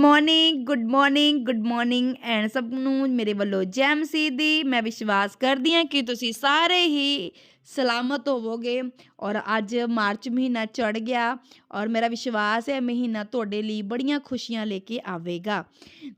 Morning good morning good morning and ਸਭ ਨੂੰ ਮੇਰੇ ਵੱਲੋਂ ਜੈ ਮਸੀਹ ਦੀ ਮੈਂ ਵਿਸ਼ਵਾਸ ਕਰਦੀ ਹਾਂ ਕਿ ਤੁਸੀਂ ਸਾਰੇ ਹੀ ਸਲਾਮਤ ਹੋਵੋਗੇ ਔਰ ਅੱਜ ਮਾਰਚ ਮਹੀਨਾ ਚੜ ਗਿਆ ਔਰ ਮੇਰਾ ਵਿਸ਼ਵਾਸ ਹੈ ਮਹੀਨਾ ਤੁਹਾਡੇ ਲਈ ਬੜੀਆਂ ਖੁਸ਼ੀਆਂ ਲੈ ਕੇ ਆਵੇਗਾ।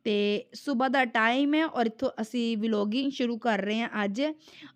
ਤੇ ਸਵੇਰ ਦਾ ਟਾਈਮ ਹੈ ਔਰ ਇੱਥੋਂ ਅਸੀਂ ਵਲੋਗਿੰਗ ਸ਼ੁਰੂ ਕਰ ਰਹੇ ਹਾਂ ਅੱਜ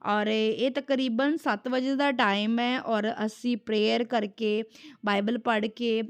ਔਰ ਇਹ ਤਕਰੀਬਨ 7 ਵਜੇ ਦਾ ਟਾਈਮ ਹੈ ਔਰ ਅਸੀਂ ਪ੍ਰੇਅਰ ਕਰਕੇ ਬਾਈਬਲ ਪੜ੍ਹ ਕੇ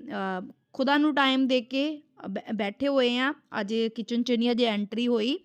ਖੁਦਾ ਨੂੰ ਟਾਈਮ ਦੇ ਕੇ ਬੈਠੇ ਹੋਏ ਆ, ਅੱਜ ਕਿਚਨ ਚ ਨਹੀਂ ਅਜੇ ਐਂਟਰੀ ਹੋਈ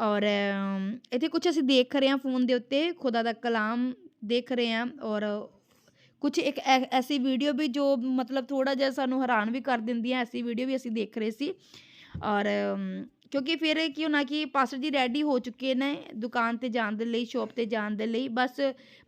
ਔਰ ਇੱਥੇ ਕੁਝ ਅਸੀਂ ਦੇਖ ਰਹੇ ਹਾਂ ਫੋਨ ਦੇ ਉੱਤੇ, ਖੁਦਾ ਦਾ ਕਲਾਮ ਦੇਖ ਰਹੇ ਹਾਂ ਔਰ ਕੁਝ ਇੱਕ ਐਸੀ ਵੀਡੀਓ ਵੀ ਜੋ ਮਤਲਬ ਥੋੜਾ ਜਿਹਾ ਸਾਨੂੰ ਹੈਰਾਨ ਵੀ ਕਰ ਦਿੰਦੀ ਹੈ ਐਸੀ ਵੀਡੀਓ ਵੀ ਅਸੀਂ ਦੇਖ ਰਹੇ ਸੀ ਔਰ ਕਿਉਂਕਿ ਫਿਰ ਕੀ ਹੋਣਾ ਕਿ ਪਾਸਟਰ ਜੀ ਰੈਡੀ ਹੋ ਚੁੱਕੇ ਨੇ ਦੁਕਾਨ ਤੇ ਜਾਣ ਦੇ ਲਈ ਸ਼ੋਪ ਤੇ ਜਾਣ ਦੇ ਲਈ, ਬਸ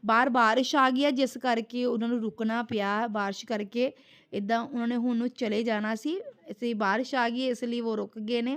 ਬਾਹਰ ਬਾਰਿਸ਼ ਆ ਗਈ ਹੈ ਜਿਸ ਕਰਕੇ ਉਹਨਾਂ ਨੂੰ ਰੁਕਣਾ ਪਿਆ ਬਾਰਿਸ਼ ਕਰਕੇ ਇਦਾਂ ਉਹਨਾਂ ਨੇ ਹੁਣ ਨੂੰ ਚਲੇ ਜਾਣਾ ਸੀ, ਅਸੀਂ ਬਾਰਿਸ਼ ਆ ਗਈ, ਇਸ ਲਈ ਉਹ ਰੁਕ ਗਏ ਨੇ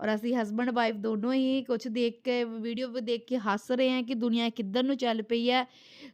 ਔਰ ਅਸੀਂ ਹਸਬੰਡ ਵਾਈਫ ਦੋਨੋਂ ਹੀ ਕੁਝ ਦੇਖ ਕੇ ਵੀਡੀਓ ਵੀ ਦੇਖ ਕੇ ਹੱਸ ਰਹੇ ਹਾਂ ਕਿ ਦੁਨੀਆ ਕਿੱਧਰ ਨੂੰ ਚੱਲ ਪਈ ਹੈ।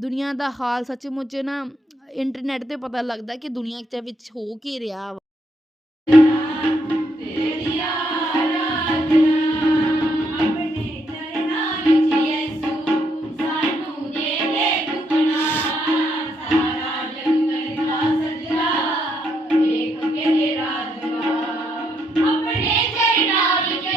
ਦੁਨੀਆ ਦਾ ਹਾਲ ਸੱਚਮੁੱਚ ਨਾ ਇੰਟਰਨੈਟ ਤੇ ਪਤਾ ਲੱਗਦਾ ਕਿ ਦੁਨੀਆ ਦੇ ਵਿੱਚ ਹੋ ਕੀ ਰਿਹਾ ਵਾ।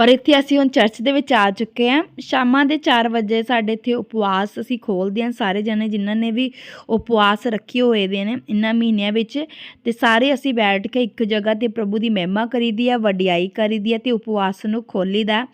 ਔਰ ਇੱਥੇ ਅਸੀਂ ਹੁਣ ਚਰਚ ਦੇ ਵਿੱਚ ਆ ਚੁੱਕੇ ਹਾਂ। ਸ਼ਾਮਾਂ ਦੇ 4 ਵਜੇ ਸਾਡੇ ਇੱਥੇ ਉਪਵਾਸ ਅਸੀਂ ਖੋਲ੍ਹਦੇ ਹਾਂ। ਸਾਰੇ ਜਣੇ ਜਿਨ੍ਹਾਂ ਨੇ ਵੀ ਉਪਵਾਸ ਰੱਖੇ ਹੋਏ ਦੇ ਨੇ ਇਹਨਾਂ ਮਹੀਨਿਆਂ ਵਿੱਚ ਤੇ ਸਾਰੇ ਅਸੀਂ ਬੈਠ ਕੇ ਇੱਕ ਜਗ੍ਹਾ ਤੇ ਪ੍ਰਭੂ ਦੀ ਮਹਿਮਾ ਕਰੀਦੀ ਆ, ਵਡਿਆਈ ਕਰੀਦੀ ਆ ਤੇ ਉਪਵਾਸ ਨੂੰ ਖੋਲੀਦਾ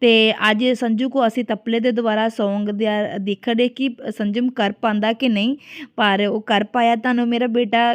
ਤੇ ਅੱਜ ਸੰਜੂ ਕੋ ਅਸੀਂ ਤਪਲੇ ਦੇ ਦੁਆਰਾ ਸੌਂਗ ਦੇ ਦੇਖਦੇ ਕਿ ਸੰਜਮ ਕਰ ਪਾਉਂਦਾ ਕਿ ਨਹੀਂ? ਪਰ ਉਹ ਕਰ ਪਾਇਆ ਤੁਹਾਨੂੰ ਮੇਰਾ ਬੇਟਾ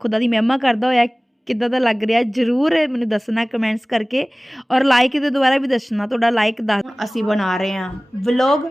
ਖੁਦਾ ਦੀ ਮਹਿਮਾ ਕਰਦਾ ਹੋਇਆ ਕਿੱਦਾਂ ਦਾ ਲੱਗ ਰਿਹਾ, ਜਰੂਰ ਮੈਨੂੰ ਦੱਸਣਾ ਕਮੈਂਟਸ ਕਰਕੇ ਔਰ ਲਾਈਕ ਦੇ ਦੁਆਰਾ ਵੀ ਦੱਸਣਾ, ਤੁਹਾਡਾ ਲਾਈਕ ਦੱਸ ਅਸੀਂ ਬਣਾ ਰਹੇ ਹਾਂ ਵਲੌਗ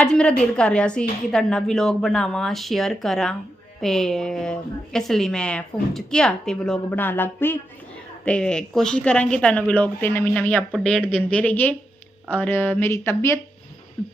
ਅੱਜ ਮੇਰਾ ਦਿਲ ਕਰ ਰਿਹਾ ਸੀ ਕਿ ਤੁਹਾਡਾ ਨਾਲ ਵਲੌਗ ਬਣਾਵਾਂ ਸ਼ੇਅਰ ਕਰਾਂ ਤੇ ਇਸ ਲਈ ਮੈਂ ਫੋਨ ਚੁੱਕਿਆ ਤੇ ਵਲੌਗ ਬਣਾਉਣ ਲੱਗ ਪਈ। ਤੇ ਕੋਸ਼ਿਸ਼ ਕਰਾਂਗੇ ਤੁਹਾਨੂੰ ਵਲੌਗ ਤੇ ਨਵੀਂ ਨਵੀਂ ਅਪਡੇਟ ਦਿੰਦੇ ਰਹੀਏ ਔਰ ਮੇਰੀ ਤਬੀਅਤ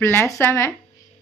ਬਲੈਸ ਹੈ ਮੈਂ।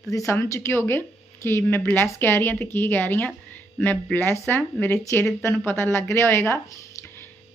ਤੁਸੀਂ ਸਮਝ ਚੁੱਕੇ ਹੋਗੇ ਕਿ ਮੈਂ ਬਲੈਸ ਕਹਿ ਰਹੀ ਹਾਂ ਤੇ ਕੀ ਕਹਿ ਰਹੀ ਹਾਂ। ਮੈਂ ਬਲੈਸ ਆ ਮੇਰੇ ਚਿਹਰੇ ਤੇ ਤੁਹਾਨੂੰ ਪਤਾ ਲੱਗ ਰਿਹਾ ਹੋਏਗਾ।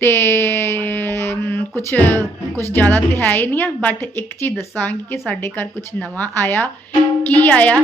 ਤੇ ਕੁਝ ਕੁਝ ਜ਼ਿਆਦਾ ਤੇ ਹੈ ਹੀ ਨਹੀਂ ਆ ਬਟ ਇੱਕ ਚੀਜ਼ ਦੱਸਾਂਗੀ ਕਿ ਸਾਡੇ ਘਰ ਕੁਝ ਨਵਾਂ ਆਇਆ। ਕੀ ਆਇਆ?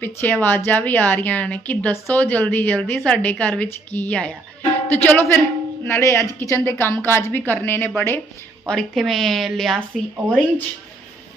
ਪਿੱਛੇ ਆਵਾਜ਼ਾਂ ਵੀ ਆ ਰਹੀਆਂ ਨੇ ਕਿ ਦੱਸੋ ਜਲਦੀ ਜਲਦੀ ਸਾਡੇ ਘਰ ਵਿੱਚ ਕੀ ਆਇਆ। ਤੇ ਚਲੋ ਫਿਰ, ਨਾਲੇ ਅੱਜ ਕਿਚਨ ਦੇ ਕੰਮਕਾਜ ਵੀ ਕਰਨੇ ਨੇ ਬੜੇ, ਔਰ ਇੱਥੇ ਮੈਂ ਲਿਆ ਸੀ ਔਰੇਂਜ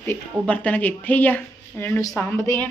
ਤੇ ਉਹ ਬਰਤਨ ਅਜੇ ਇੱਥੇ ਹੀ ਆ, ਇਹਨਾਂ ਨੂੰ ਸਾਂਭਦੇ ਆ।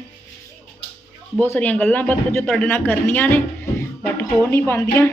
ਬਹੁਤ ਸਾਰੀਆਂ ਗੱਲਾਂ ਬਾਤਾਂ ਜੋ ਤੁਹਾਡੇ ਨਾਲ ਕਰਨੀਆਂ ਨੇ ਬਟ ਹੋ ਨਹੀਂ ਪਾਉਂਦੀਆਂ।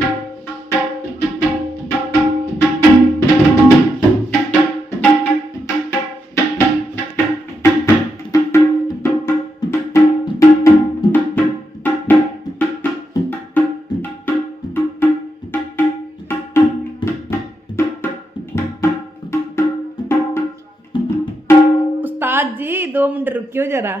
ਉਸਤਾਦ ਜੀ 2 ਮਿੰਟ ਰੁਕਿਓ ਜਰਾ।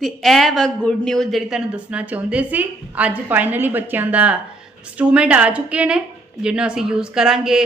ਤੇ ਇਹ ਵਾ ਗੁੱਡ ਨਿਊਜ਼ ਜਿਹੜੀ ਤੁਹਾਨੂੰ ਦੱਸਣਾ ਚਾਹੁੰਦੇ ਸੀ। ਅੱਜ ਫਾਈਨਲੀ ਬੱਚਿਆਂ ਦਾ ਇੰਸਟਰੂਮੈਂਟ ਆ ਚੁੱਕੇ ਨੇ ਜਿਹਨੂੰ ਅਸੀਂ ਯੂਜ਼ ਕਰਾਂਗੇ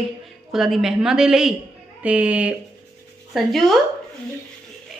ਖੁਦਾ ਦੀ ਮਹਿਮਾ ਦੇ ਲਈ। ਤੇ ਸੰਜੂ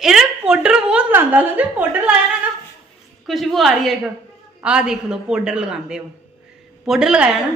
ਇਹਨੇ ਪਾਊਡਰ ਬਹੁਤ ਲਾਉਂਦਾ ਸੰਜੂ ਪਾਊਡਰ ਲਾਇਆ ਨਾ ਨਾ ਖੁਸ਼ਬੂ ਆ ਰਹੀ ਹੈ ਇੱਕ। ਆਹ ਦੇਖ ਲਓ ਪਾਊਡਰ ਲਗਾਉਂਦੇ ਹੋ। ਪਾਊਡਰ ਲਗਾਇਆ ਨਾ।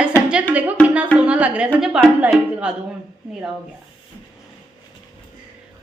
ਅੱਜ ਸੰਜੇ ਤੇ ਦੇਖੋ ਕਿੰਨਾ ਸੋਹਣਾ ਲੱਗ ਰਿਹਾ। ਸੰਜੇ ਬਾਹਰ ਲਾਈਟ ਜਗਾ ਦਿਓ ਹੁਣ। ਹਨੇਰਾ ਹੋ ਗਿਆ।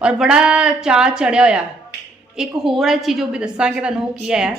ਔਰ ਬੜਾ ਚਾਹ ਚੜਿਆ ਹੋਇਆ। ਇੱਕ ਹੋਰ ਹੈ ਚੀਜ਼ ਉਹ ਵੀ ਦੱਸਾਂਗੇ ਤੁਹਾਨੂੰ ਉਹ ਕੀ ਹੈ?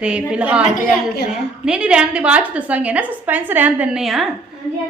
ਤੇ ਫਿਲਹਾਲ ਤੇ ਅੱਜ ਦੱਸਦੇ ਹਾਂ ਨਹੀਂ ਨਹੀਂ ਰਹਿਣ ਦੇ ਬਾਅਦ ਚ ਦੱਸਾਂਗੇ ਨਾ ਸਸਪੈਂਸ ਰਹਿਣ ਦਿੰਨੇ ਆ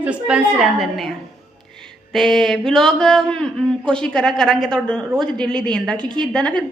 ਸਸਪੈਂਸ ਰਹਿਣ ਦਿੰਨੇ ਆ ਤੇ ਵਲੌਗ ਕੋਸ਼ਿਸ਼ ਕਰਾ ਕਰਾਂਗੇ ਤੁਹਾਨੂੰ ਰੋਜ਼ ਡੇਲੀ ਦੇਣ ਦਾ ਕਿਉਂਕਿ ਇਦਾਂ ਨਾ ਫਿਰ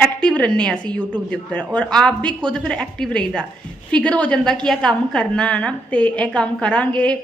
ਐਕਟਿਵ ਰਹਿੰਦੇ ਆ ਅਸੀਂ YouTube ਦੇ ਉੱਪਰ। ਔਰ ਆਪ ਵੀ ਖੁਦ ਫਿਰ ਐਕਟਿਵ ਰਹੀਦਾ। ਫਿਕਰ ਹੋ ਜਾਂਦਾ ਕਿ ਇਹ ਕੰਮ ਕਰਨਾ ਹੈ ਨਾ ਤੇ ਇਹ ਕੰਮ ਕਰਾਂਗੇ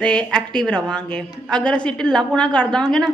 ਤੇ ਐਕਟਿਵ ਰਵਾਂਗੇ। ਅਗਰ ਅਸੀਂ ਢਿੱਲਾ ਪੁਣਾ ਕਰ ਦਾਂਗੇ ਨਾ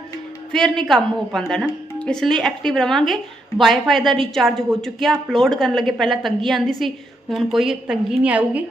ਫਿਰ ਨਹੀਂ ਕੰਮ ਹੋ ਪਾਉਂਦਾ ਨਾ। ਇਸ ਲਈ ਐਕਟਿਵ ਰਵਾਂਗੇ। ਵਾਈਫਾਈ ਦਾ ਰੀਚਾਰਜ ਹੋ ਚੁੱਕਿਆ। ਅਪਲੋਡ ਕਰਨ ਲੱਗੇ ਪਹਿਲਾਂ ਤੰਗੀ ਆਂਦੀ ਸੀ। ਹੁਣ ਕੋਈ ਤੰਗੀ ਨਹੀਂ ਆਊਗੀ।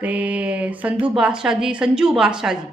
ਤੇ ਸੰਧੂ ਬਾਦਸ਼ਾਹ ਜੀ ਸੰਜੂ ਬਾਦਸ਼ਾਹ ਜੀ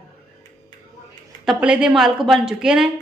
ਤਪਲੇ ਦੇ ਮਾਲਕ ਬਣ ਚੁੱਕੇ ਨੇ।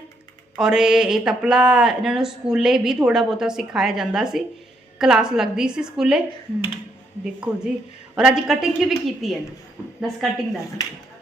ਔਰ ਇਹ ਤਪਲਾ ਇਹਨਾਂ ਨੂੰ ਸਕੂਲੇ ਵੀ ਥੋੜਾ ਬਹੁਤਾ ਸਿਖਾਇਆ ਜਾਂਦਾ ਸੀ। ਕਲਾਸ ਲੱਗਦੀ ਸੀ ਸਕੂਲੇ। ਦੇਖੋ ਜੀ। ਔਰ ਅੱਜ ਕਟਿੰਗ ਵੀ ਕੀਤੀ ਹੈ। ਦਸ ਕਟਿੰਗ ਦੱਸ।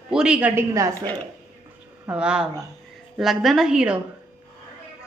ਪੂਰੀ ਕਟਿੰਗ ਦੱਸ। ਵਾਹ ਵਾਹ। ਲੱਗਦਾ ਨਾ ਹੀਰੋ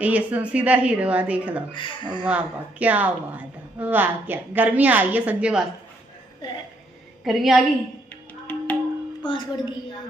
ਇਹ ਯਸੰਸੀ ਦਾ ਹੀਰੋ ਆ ਦੇਖ ਲਓ। ਵਾਹ ਵਾਹ ਕੀ ਬਾਤ ਵਾਹ ਕੀ ਗਰਮੀ ਆ ਗਈ ਹੈ ਸੰਜੇ ਵਾਸਤੇ ਗਰਮੀ ਆ ਗਈ? ਪਾਸਵਰਡ ਕੀ ਹੈ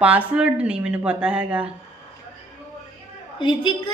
ਪਾਸਵਰਡ ਨਹੀਂ ਮੈਨੂੰ ਪਤਾ ਹੈਗਾ। ਰਿਤਿਕ?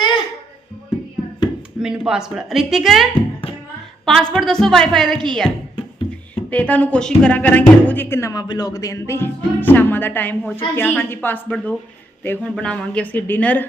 ਮੈਨੂੰ ਪਾਸਵਰਡ ਰਿਤਿਕ ਪਾਸਵਰਡ ਦੱਸੋ ਵਾਈਫਾਈ ਦਾ ਕੀ ਹੈ ਤੇ ਤੁਹਾਨੂੰ ਕੋਸ਼ਿਸ਼ ਕਰਾਂ ਕਰਾਂਗੇ ਰੋਜ਼ ਇੱਕ ਨਵਾਂ ਵਲੌਗ ਦੇਣ ਦੀ। ਸ਼ਾਮਾਂ ਦਾ ਟਾਈਮ ਹੋ ਚੁੱਕਿਆ। ਹਾਂਜੀ। ਪਾਸਵਰਡ ਦਿਓ ਤੇ ਹੁਣ ਬਣਾਵਾਂਗੇ ਅਸੀਂ ਡਿਨਰ।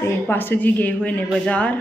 ਤੇ ਪਾਸਟਰ ਜੀ ਗਏ ਹੋਏ ਨੇ ਬਾਜ਼ਾਰ।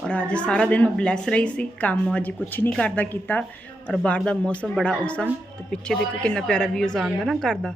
ਔਰ ਅੱਜ ਸਾਰਾ ਦਿਨ ਮੈਂ ਬਲੈਸ ਰਹੀ ਸੀ, ਕੰਮ ਅੱਜ ਕੁਝ ਨਹੀਂ ਕਰਦਾ ਕੀਤਾ। ਔਰ ਬਾਹਰ ਦਾ ਮੌਸਮ ਬੜਾ ਔਸਮ ਤੇ ਪਿੱਛੇ ਦੇਖੋ ਕਿੰਨਾ ਪਿਆਰਾ ਵਿਊਜ਼ ਆਉਂਦਾ ਨਾ ਘਰ ਦਾ।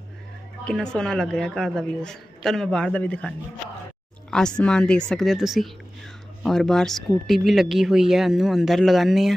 ਕਿੰਨਾ ਸੋਹਣਾ ਲੱਗ ਰਿਹਾ ਘਰ ਦਾ ਵਿਊਜ਼ ਤੁਹਾਨੂੰ ਮੈਂ ਬਾਹਰ ਦਾ ਵੀ ਦਿਖਾਉਂਦੀ ਹਾਂ। ਆਸਮਾਨ ਦੇਖ ਸਕਦੇ ਹੋ ਤੁਸੀਂ। ਔਰ ਬਾਹਰ ਸਕੂਟੀ ਵੀ ਲੱਗੀ ਹੋਈ ਹੈ ਉਹਨੂੰ ਅੰਦਰ ਲਗਾਉਂਦੇ ਆ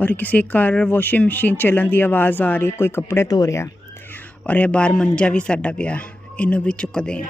ਔਰ ਕਿਸੇ ਘਰ ਵਾਸ਼ਿੰਗ ਮਸ਼ੀਨ ਚੱਲਣ ਦੀ ਆਵਾਜ਼ ਆ ਰਹੀ, ਕੋਈ ਕੱਪੜੇ ਧੋ ਰਿਹਾ। ਔਰ ਇਹ ਬਾਹਰ ਮੰਜਾ ਵੀ ਸਾਡਾ ਪਿਆ, ਇਹਨੂੰ ਵੀ ਚੁੱਕਦੇ ਆ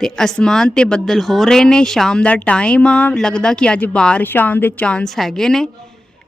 ਤੇ ਅਸਮਾਨ ਤੇ ਬੱਦਲ ਹੋ ਰਹੇ ਨੇ, ਸ਼ਾਮ ਦਾ ਟਾਈਮ ਆ, ਲੱਗਦਾ ਕਿ ਅੱਜ ਬਾਰਿਸ਼ ਆਉਣ ਦੇ ਚਾਂਸ ਹੈਗੇ ਨੇ।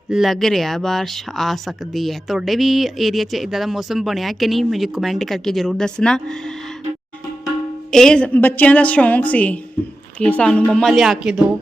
ਲੱਗ ਰਿਹਾ ਬਾਰਿਸ਼, ਆ ਸਕਦੀ ਹੈ। ਤੁਹਾਡੇ ਵੀ ਏਰੀਆ 'ਚ ਇਦਾਂ ਦਾ ਮੌਸਮ ਬਣਿਆ ਕਿ ਨਹੀਂ, ਮੈਨੂੰ ਕਮੈਂਟ ਕਰਕੇ ਜ਼ਰੂਰ ਦੱਸਣਾ। ਇਹ ਬੱਚਿਆਂ ਦਾ ਸ਼ੌਂਕ ਸੀ ਕਿ ਸਾਨੂੰ ਮੰਮਾ ਲਿਆ ਕੇ ਦਿਓ,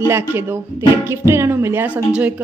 ਲੈ ਕੇ ਦਿਓ। ਤੇ ਗਿਫਟ ਇਹਨਾਂ ਨੂੰ ਮਿਲਿਆ, ਸਮਝੋ ਇੱਕ।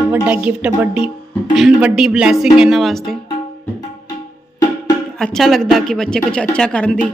ਵੱਡਾ ਗਿਫਟ ਵੱਡੀ ਵੱਡੀ ਬਲੇਸਿੰਗ ਇਹਨਾਂ ਵਾਸਤੇ। ਅੱਛਾ ਲੱਗਦਾ ਕਿ ਬੱਚੇ ਕੁਝ ਅੱਛਾ ਕਰਨ ਦੀ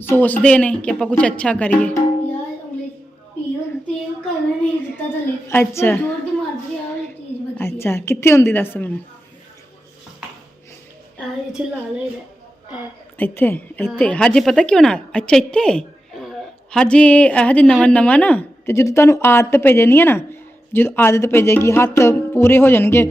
ਸੋਚਦੇ ਨੇ ਕਿ ਆਪਾਂ ਕੁਝ ਅੱਛਾ ਕਰੀਏ। ਅੱਛਾ। ਅੱਛਾ ਕਿੱਥੇ ਹੁੰਦੀ ਦੱਸ ਮੈਨੂੰ? ਇੱਥੇ ਇੱਥੇ ਇੱਥੇ। ਹਜੇ ਪਤਾ ਕਿਉਂ ਨਾ? ਅੱਛਾ ਇੱਥੇ? ਹਜੇ ਹਜੇ ਨਵਾਂ ਨਵਾਂ ਨਾ? ਤੇ ਜਦੋਂ ਤੁਹਾਨੂੰ ਆਦਤ ਪੈ ਜਾਣੀ ਹੈ ਨਾ ਜਦੋਂ ਆਦਤ ਪੈ ਜਾਏਗੀ, ਹੱਥ ਪੂਰੇ ਹੋ ਜਾਣਗੇ।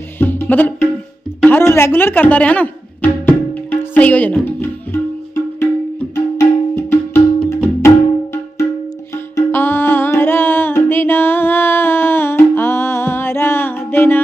ਮਤਲਬ ਹਰ ਰੋਜ਼ ਰੈਗੂਲਰ ਕਰਦਾ ਰਿਹਾ ਨਾ, ਸਹੀ ਹੋ ਜਾਣਾ। ਆਰਾਧਨਾ ਆਰਾਧਨਾ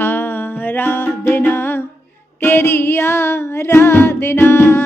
ਆਰਾਧਨਾ, ਤੇਰੀ ਆਰਾਧਨਾ ਆਰਾਧਨਾ।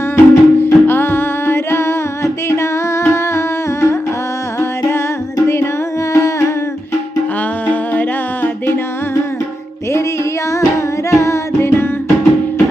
ਆਰਾਧਨਾ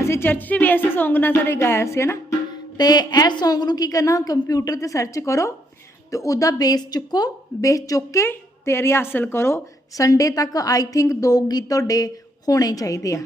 ਅਸੀਂ ਚਰਚ 'ਚ ਵੀ ਐਸੇ Song ਨਾਲ ਸਾਡੇ ਗਾਇਆ ਸੀ ਨਾ ਤੇ ਇਹ Song ਨੂੰ ਕੀ ਕਰਨਾ ਕੰਪਿਊਟਰ ਤੇ ਸਰਚ ਕਰੋ ਤੇ ਉਹਦਾ ਬੇਸ ਚੁੱਕੋ ਬੇਸ ਚੁੱਕ ਕੇ ਤੇ ਰਿਹਰਸਲ ਕਰੋ। ਸੰਡੇ ਤੱਕ ਆਈ ਥਿੰਕ ਦੋ ਗੀਤ ਤੁਹਾਡੇ ਹੋਣੇ ਚਾਹੀਦੇ ਆ।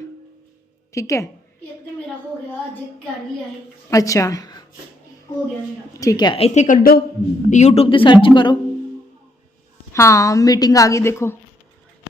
ਠੀਕ ਹੈ? ਇਹ ਤੇ ਮੇਰਾ ਹੋ ਗਿਆ ਅੱਜ ਕਰ ਲਿਆ ਹੈ ਅੱਛਾ। ਹੋ ਗਿਆ ਮੇਰਾ। ਠੀਕ ਹੈ ਇੱਥੇ ਕੱਢੋ। YouTube ਤੇ ਸਰਚ ਕਰੋ। ਹਾਂ ਮੀਟਿੰਗ ਆ ਗਈ ਦੇਖੋ।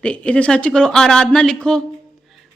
ਤੇ ਇੱਥੇ ਸਰਚ ਕਰੋ ਆਰਾਧਨਾ ਲਿਖੋ।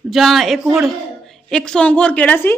ਜਾਂ ਇੱਕ ਹੋਰ ਇੱਕ Song ਹੋਰ ਕਿਹੜਾ ਸੀ?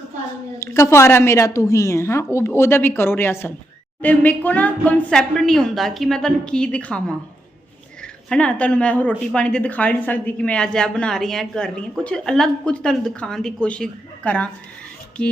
ਮੇਰਾ ਕਫਾਰਾ ਮੇਰਾ ਤੂੰ ਹੀ ਹੈ ਹਾਂ ਉਹ ਉਹਦਾ ਵੀ ਕਰੋ ਰਿਹਰਸਲ ਤੇ ਮੇਰੇ ਕੋ ਨਾ ਕਨਸੈਪਟ ਨਹੀਂ ਹੁੰਦਾ ਕਿ ਮੈਂ ਤੁਹਾਨੂੰ ਕੀ ਦਿਖਾਵਾਂ। ਹਨਾ ਤੁਹਾਨੂੰ ਮੈਂ ਉਹ ਰੋਟੀ ਪਾਣੀ ਤੇ ਦਿਖਾ ਹੀ ਨਹੀਂ ਸਕਦੀ ਕਿ ਮੈਂ ਅੱਜ ਇਹ ਬਣਾ ਰਹੀ ਹਾਂ ਇਹ ਕਰ ਰਹੀ ਹਾਂ। ਕੁਝ ਅਲੱਗ ਕੁਝ ਤੁਹਾਨੂੰ ਦਿਖਾਉਣ ਦੀ ਕੋਸ਼ਿਸ਼ ਕਰਾਂ ਕਿ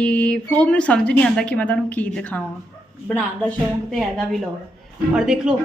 ਉਹ ਮੈਨੂੰ ਸਮਝ ਨਹੀਂ ਆਉਂਦਾ ਕਿ ਮੈਂ ਤੁਹਾਨੂੰ ਕੀ ਦਿਖਾਵਾਂ। ਬਣਾਉਣ ਦਾ ਸ਼ੌਂਕ ਤੇ ਹੈਗਾ ਵੀ ਲੋਕ ਔਰ ਦੇਖ ਲਓ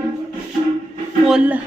ਫੁੱਲ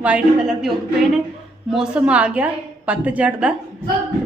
ਵਾਈਟ ਕਲਰ ਦੇ ਉੱਗ ਪਏ ਨੇ ਮੌਸਮ ਆ ਗਿਆ। ਪਤਝੜ ਦਾ।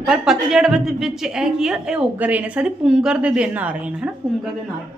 ਪਰ ਪਤਝੜ ਵਿੱਚ ਇਹ ਕੀ ਆ? ਇਹ ਉੱਗ ਰਹੇ ਨੇ। ਸਾਡੇ ਪੁੰਗਰ ਦੇ ਦਿਨ ਆ ਰਹੇ ਨੇ, ਹਨਾ? ਪੁੰਗਰ ਦੇ ਨਾਲ।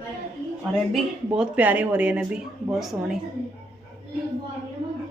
ਔਰ ਇਹ ਵੀ ਬਹੁਤ ਪਿਆਰੇ ਹੋ ਰਹੇ ਨੇ ਵੀ, ਬਹੁਤ ਸੋਹਣੇ।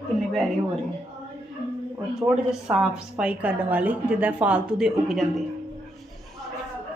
ਕਿੰਨੇ ਪਿਆਰੇ ਹੋ ਰਹੇ ਨੇ। ਔਰ ਥੋੜੇ ਜਿਹਾ ਸਾਫ਼ ਸਫ਼ਾਈ ਕਰਨ ਵਾਲੇ, ਜਿੱਦਾਂ ਫਾਲਤੂ ਦੇ ਉੱਗ ਜਾਂਦੇ ਆ।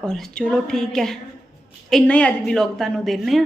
ਔਰ ਚਲੋ ਠੀਕ ਹੈ। ਇੰਨਾ ਹੀ ਅੱਜ ਵੀ ਲੋਕ ਤੁਹਾਨੂੰ ਦੇਣੇ ਆ।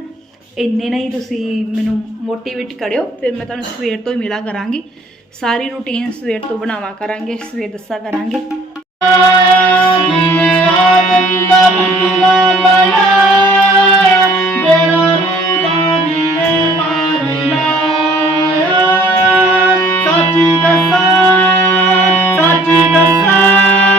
ਇੰਨੇ ਨਾਲ ਹੀ ਤੁਸੀਂ ਮੈਨੂੰ ਮੋਟੀਵੇਟ ਕਰਿਓ। ਫਿਰ ਮੈਂ ਤੁਹਾਨੂੰ ਸਵੇਰ ਤੋਂ ਹੀ ਮਿਲਾ ਕਰਾਂਗੀ। ਸਾਰੀ ਰੂਟੀਨ ਸਵੇਰ ਤੋਂ ਬਣਾਵਾ ਕਰਾਂਗੇ ਸਵੇਰ ਦੱਸਾ ਕਰਾਂਗੇ।